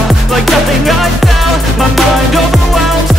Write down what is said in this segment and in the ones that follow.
down Like nothing I found. My mind overwhelmed.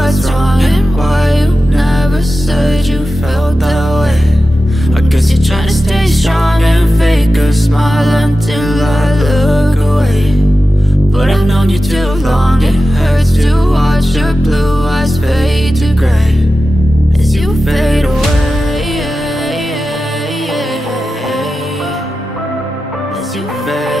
too fade